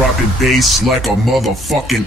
dropping bass like a motherfucking